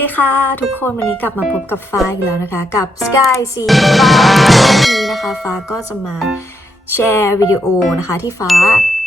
ดีค่ะทุกคนวันนี้กลับมาพบกับฟ้าอีกแล้วนะคะ กับ Sky สีฟ้าวันนี้นะคะฟ้าก็จะมาแชร์วิดีโอนะคะ ที่ฟ้า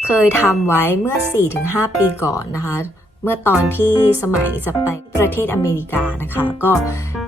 เคยทำไว้เมื่อ 4-5 ปีก่อนนะคะ เมื่อตอนที่สมัยจะไปประเทศอเมริกานะคะ ก็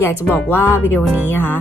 อยากจะบอกว่าวิดีโอนี้นะคะ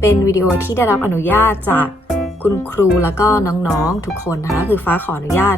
เป็นวิดีโอที่ได้รับอนุญาตจากคุณครูแล้วก็น้องๆทุกคนนะคะ คือฟ้าขออนุญาต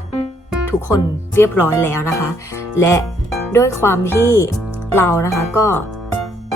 ทุกคนเรียบร้อยแล้วนะคะ และด้วยความที่ เรานะคะก็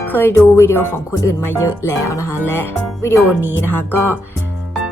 เคยดูวิดีโอของคนอื่นมาเยอะแล้วนะคะ และวิดีโอนี้นะคะก็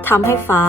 ทำให้ฟ้า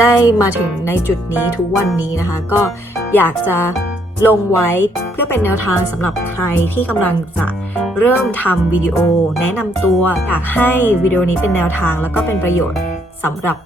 ได้มาถึงในจุดนี้ทุกวันนี้นะคะ ก็อยากจะลงไว้เพื่อเป็นแนวทางสำหรับใครที่กำลังจะเริ่มทำวิดีโอ แนะนำตัวอยากให้วิดีโอนี้เป็นแนวทางแล้วก็เป็นประโยชน์สำหรับ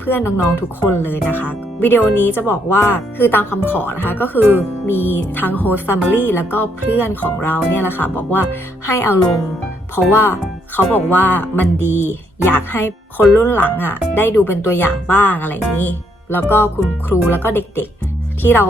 เพื่อนๆน้องๆทุกคนเลยนะคะ วิดีโอนี้จะบอกว่าคือตามคำขอนะคะก็คือมีทางโฮสต์แฟมิลี่แล้วก็เพื่อนของเราเนี่ยแหละค่ะบอกว่าให้เอาลง เพราะว่าเขาบอกว่ามันดี อยากให้คนรุ่นหลังอะ ได้ดูเป็นตัวอย่างบ้างอะไรอย่างนี้ แล้วก็คุณครูแล้วก็เด็กๆ ที่เรา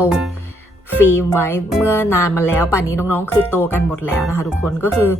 ฟิล์มไว้เมื่อนานมาแล้วป่านนี้น้องๆ คือโตกันหมดแล้วนะคะ ทุกคนก็คือ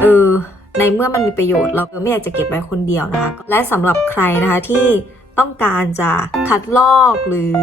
เออในเมื่อมันมีประโยชน์ เราไม่อยากจะเก็บไว้คนเดียวนะคะ และสำหรับใครนะคะที่ ต้องการจะคัดลอกหรือ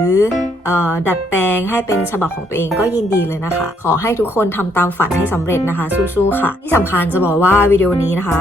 ออดัดแปลงให้เป็นฉบับของตัวเองก็ยินดีเลยนะคะ ขอให้ทุกคนทำตามฝันให้สำเร็จนะคะ สู้ๆค่ะ ที่สำคัญจะบอกว่าวิดีโอนี้นะคะ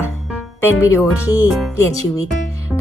เป็นวิดีโอที่เปลี่ยนชีวิต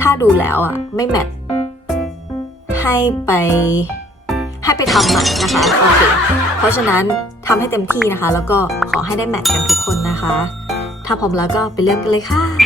ถ้าดูแล้วอะไม่แมทให้ไปให้ไปทำใหม่นะคะโอเคเพราะฉะนั้นทำให้เต็มที่นะคะ แล้วก็ขอให้ได้แมทกันทุกคนนะคะ ถ้าพร้อมแล้วก็ไปเริ่มกันเลยค่ะ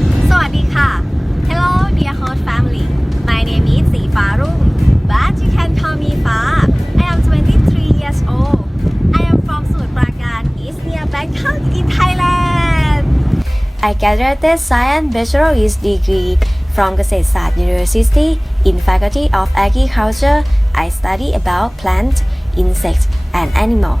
graduated science bachelor's degree from Kasetsat University in Faculty of Agriculture. I study about plant, insect, and animal.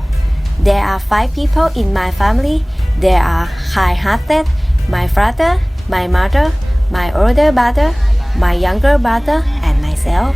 There are five people in my family. There are high-hearted, my father, my mother, my older brother, my younger brother, and myself.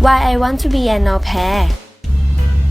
Why I want to be an au pair?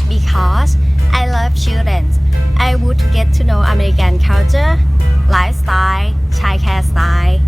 Because I love children. I would get to know American culture, lifestyle, childcare style,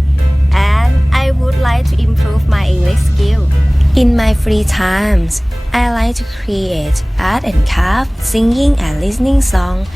and I would like to improve my English skill. In my free times, I like to create art and craft, singing and listening song,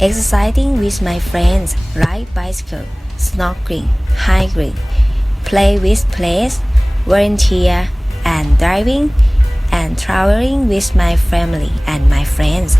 exercising with my friends, ride bicycle, snorkeling, hiking, play with plays, volunteer and driving, and traveling with my family and my friends.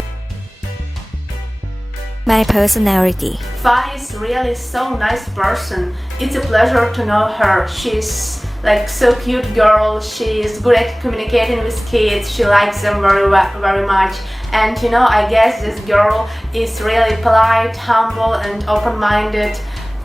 My personality Fa is really so nice person. It's a pleasure to know her. She's like so cute girl. She's good at communicating with kids. She likes them very wa- very much. And you know, I guess this girl is really polite, humble, and open-minded.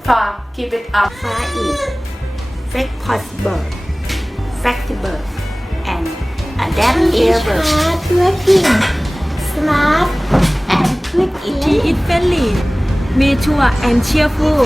Fa, keep it up. Fa is flexible, flexible, and adaptable. working smart and quick She is friendly, mature and cheerful.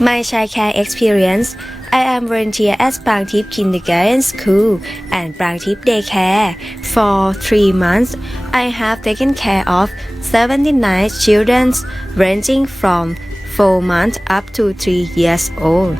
My childcare experience I am volunteer at Prangtip Kindergarten School and Prangtip Daycare. For three months, I have taken care of 79 children ranging from 4 months up to 3 years old.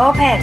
Open.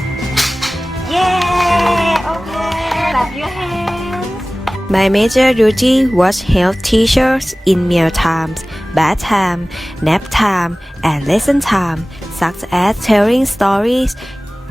Yay! Open. Clap your hands. My major duty was help teachers in meal times, bath time, nap time, and lesson time, such as telling stories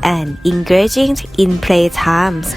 and engaging in play times.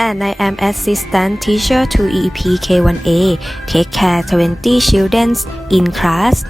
and I am assistant teacher to EP K1A. Take care 20 children in class.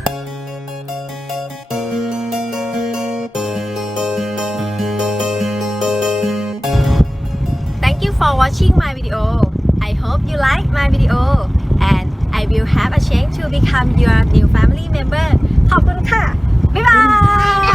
Thank you for watching my video. I hope you like my video and I will have a chance to become your new family member. ขอบคุณค่ะ บ๊ายบาย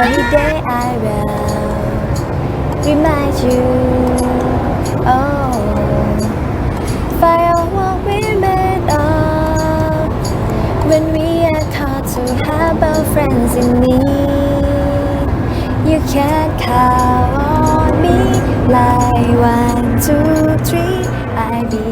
Every day I will remind you oh fire what we made up when we are taught to have our friends in need you can't count on me like one two three I be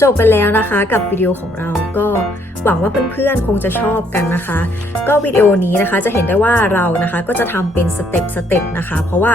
จบไปแล้วนะคะกับวิดีโอของเราก็หวังว่าเพื่อนๆ คงจะชอบกันนะคะ ก็วิดีโอนี้นะคะจะเห็นได้ว่าเรานะคะก็จะทำเป็นสเต็ปสเต็ปนะคะ เพราะว่า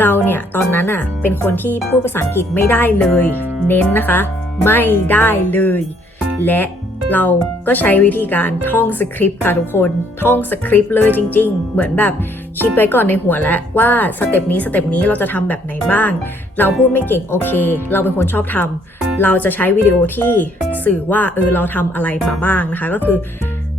เราเนี่ยตอนนั้นอะเป็นคนที่พูดภาษาอังกฤษไม่ได้เลย เน้นนะคะ ไม่ได้เลย และเราก็ใช้วิธีการท่องสคริปต์ค่ะทุกคนท่องสคริปต์เลยจริง ๆ เหมือนแบบคิดไว้ก่อนในหัวแล้วว่าสเต็ปนี้สเต็ปนี้เราจะทำแบบไหนบ้าง เราพูดไม่เก่งโอเค เราเป็นคนชอบทำเราจะใช้วิดีโอที่สื่อว่าเออเราทำอะไรมาบ้างนะคะ ก็คือ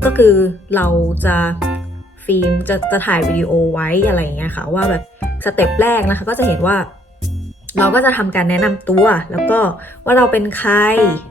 ก็คือเราจะฟิล์มจะจะถ่ายวิดีโอไว้อะไรอย่างเงี้ยค่ะว่าแบบ สเต็ปแรกนะคะ ก็จะเห็นว่า เราก็จะทำการแนะนำตัว แล้วก็ว่าเราเป็นใคร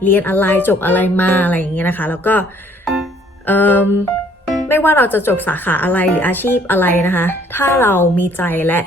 เรียนอะไรจบอะไรมาอะไรอย่างเงี้ยนะคะ แล้วก็เอ่มไม่ว่าเราจะจบสาขาอะไรหรืออาชีพอะไรนะคะ ถ้าเรามีใจและ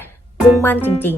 มุ่งมั่นจริง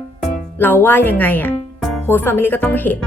ๆ เราว่ายังไงอะโฮสต์แฟมิลี่ก็ต้องเห็น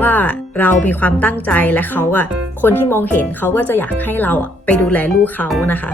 ว่า เรามีความตั้งใจและเขาอะคนที่มองเห็นเขาก็จะอยากให้เราอะไปดูแลลูกเขานะคะ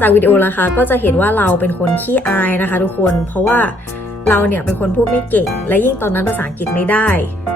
จากวิดีโอนะคะก็จะเห็นว่าเราเป็นคนขี้อายนะคะ ทุกคนเพราะว่าเราเนี่ยเป็นคนพูดไม่เก่ง และยิ่งตอนนั้นภาษาอังกฤษไม่ได้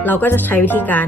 เราก็จะใช้วิธีการ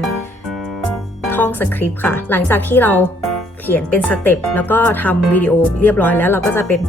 ท่องสคริปต์ค่ะ หลังจากที่เราเขียนเป็นสเต็ปแล้วก็ทำวิดีโอเรียบร้อยแล้วเราก็จะเป็น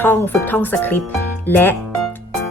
ท่องฝึกท่องสคริปต์และ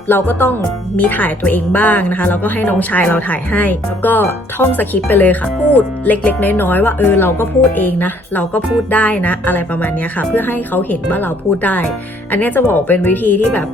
เราก็ต้องมีถ่ายตัวเองบ้างนะคะ แล้วก็ให้น้องชายเราถ่ายให้ แล้วก็ท่องสคริปต์ไปเลยค่ะ พูดเล็กๆ น้อยๆว่าเออเราก็พูดเองนะ เราก็พูดได้นะ อะไรประมาณนี้ค่ะ เพื่อให้เขาเห็นว่าเราพูดได้ อันนี้จะบอกเป็นวิธีที่แบบ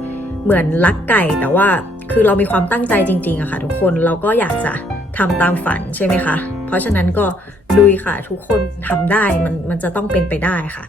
เหมือนลักไก่แต่ว่าคือเรามีความตั้งใจจริงๆอะค่ะ ทุกคนเราก็อยากจะทำตามฝันใช่ไหมคะ เพราะฉะนั้นก็ลุยค่ะ ทุกคนทำได้มันมันจะต้องเป็นไปได้ค่ะ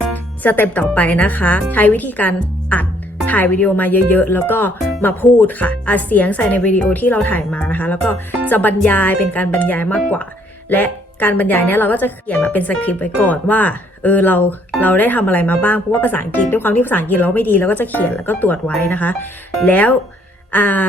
สเต็ปต่อไปนะคะ ใช้วิธีการอัด ถ่ายวิดีโอมาเยอะๆ แล้วก็มาพูดค่ะอัดเสียงใส่ในวิดีโอที่เราถ่ายมานะคะ แล้วก็จะบรรยายเป็นการบรรยายมากกว่า และการบรรยายเนี้ยเราก็จะเขียนมาเป็นสคริปต์ไว้ก่อนว่าเออเราเราได้ทำอะไรมาบ้างเพราะว่าภาษาอังกฤษด้วยความที่ภาษาอังกฤษเราไม่ดีเราก็จะเขียนแล้วก็ตรวจไว้นะคะ แล้วอ่า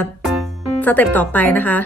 สเต็ปต่อไปนะคะ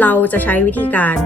เราจะใช้วิธีการ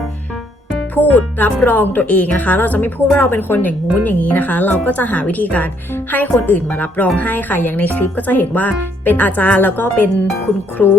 พูดรับรองตัวเองนะคะ เราจะไม่พูดว่าเราเป็นคนอย่างงู้นอย่างนี้นะคะ เราก็จะหาวิธีการให้คนอื่นมารับรองให้ค่ะอย่างในคลิปก็จะเห็นว่าเป็นอาจารย์แล้วก็เป็นคุณครู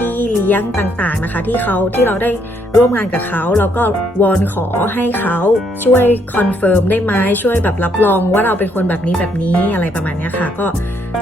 พี่เลี้ยงต่างๆนะคะ ที่เขาที่เราได้ร่วมงานกับเขาแล้วก็วอนขอให้เขาช่วยคอนเฟิร์มได้ไหมช่วยแบบรับรองว่าเราเป็นคนแบบนี้แบบนี้อะไรประมาณนี้ค่ะ ก็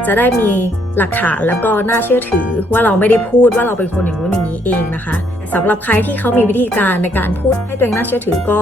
จะได้มีหลักฐานแล้วก็น่าเชื่อถือว่าเราไม่ได้พูดว่าเราเป็นคนอย่างนู้นอย่างนี้เองนะคะแต่สำหรับใครที่เขามีวิธีการในการพูดให้ตัวเองน่าเชื่อถือก็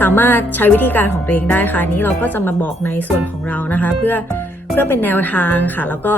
สามารถใช้วิธีการของตัวเองได้ค่ะนี้เราก็จะมาบอกในส่วนของเรานะคะ เพื่อเพื่อเป็นแนวทางค่ะ แล้วก็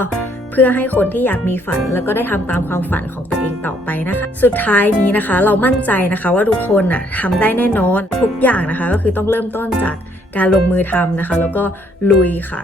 พื่อให้คนที่อยากมีฝัน แล้วก็ได้ทำตามความฝันของตัวเองต่อไปนะคะ สุดท้ายนี้นะคะ เรามั่นใจนะคะว่าทุกคนน่ะทำได้แน่นอนทุกอย่างนะคะ ก็คือต้องเริ่มต้นจากการลงมือทำนะคะ แล้วก็ลุยค่ะ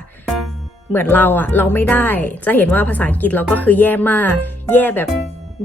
เหมือนเราอะเราไม่ได้จะเห็นว่าภาษาอังกฤษเราก็คือแย่มาก แย่แบบ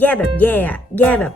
แย่แบบแย่อะแย่แบบ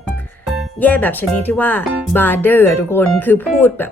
แย่แบบชนิดที่ว่า brother อะทุกคนคือพูดแบบ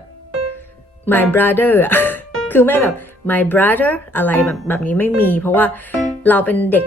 my brother อะคือไม่แบบ my brother อะไรแบบแบบนี้ไม่มี เพราะว่า เราเป็นเด็ก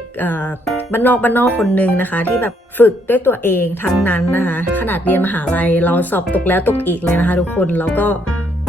บ้านนอกบ้านนอกคนหนึ่งนะคะ ที่แบบฝึกด้วยตัวเองทั้งนั้นนะคะ ขนาดเรียนมหาลัยเราสอบตกแล้วตกอีกเลยนะคะ ทุกคนแล้วก็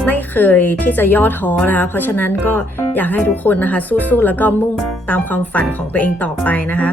ไม่เคยที่จะย่อท้อนะคะ เพราะฉะนั้นก็อยากให้ทุกคนนะคะ สู้ๆแล้วก็มุ่งตามความฝันของตัวเองต่อไปนะคะ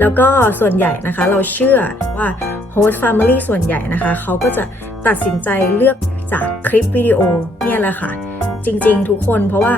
แล้วก็ส่วนใหญ่นะคะเราเชื่อว่า host family ส่วนใหญ่นะคะ เขาก็จะตัดสินใจเลือกจากคลิปวิดีโอเนี่ยแหละค่ะ จริงๆทุกคนเพราะว่า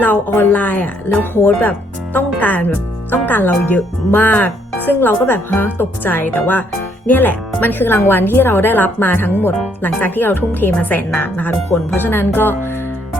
เราออนไลน์อะแล้วโฮสต์แบบ ต้องการแบบต้องการเราเยอะมาก ซึ่งเราก็แบบฮะตกใจแต่ว่าเนี่ยแหละ มันคือรางวัลที่เราได้รับมาทั้งหมด หลังจากที่เราทุ่มเทมาแสนนานนะคะทุกคน เพราะฉะนั้นก็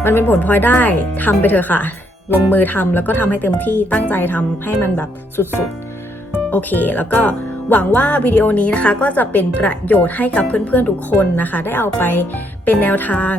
มันเป็นผลพลอยได้ทำไปเถอะค่ะ ลงมือทำแล้วก็ทำให้เต็มที่ตั้งใจทำให้มันแบบสุดๆ โอเค แล้วก็หวังว่าวิดีโอนี้นะคะ ก็จะเป็นประโยชน์ให้กับเพื่อนๆทุกคนนะคะ ได้เอาไปเป็นแนวทาง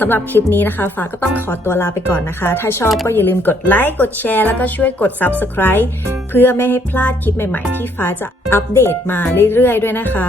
สำหรับคลิปนี้นะคะฟ้าก็ต้องขอตัวลาไปก่อนนะคะ ถ้าชอบก็อย่าลืมกดไลค์กดแชร์แล้วก็ช่วยกด Subscribe เพื่อไม่ให้พลาดคลิปใหม่ๆ ที่ฟ้าจะอัปเดตมาเรื่อยๆ ด้วยนะคะ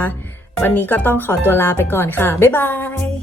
วันนี้ก็ต้องขอตัวลาไปก่อนค่ะ บ๊ายบาย